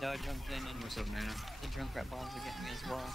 Dog jumped in and What's up, Nana? the Junkrat bombs are getting me as well.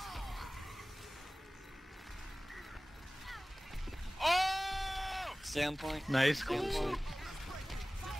Oh! Stay on point. Nice Stay on goal. point.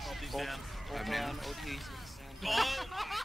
Ulti's Bolt, down. bolt I'm in. on, OT, stay on Oh point. my god!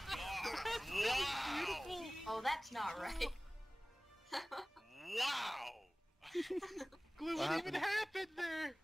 Wow! Oh, that's not right. Wow! Glue, What what even happened? happened there?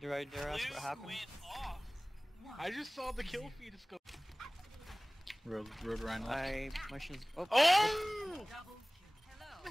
Do I dare ask what happened? went off. I just saw the kill feed just go. Road, road Rhino. I, my shit's, oh, Oh! Hello.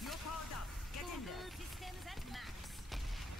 You're powered up. Get in there. Systems at max.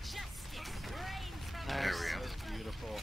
Justice rains from Nice. There we That go. was beautiful.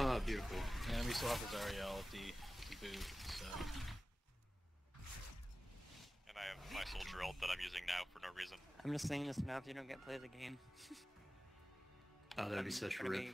Oh, beautiful. And we still have his Ariel at the, the boot, so. And I have my soldier ult that I'm using now for no reason. I'm just saying this now if you don't get play the game. Oh, that'd be such a rip. be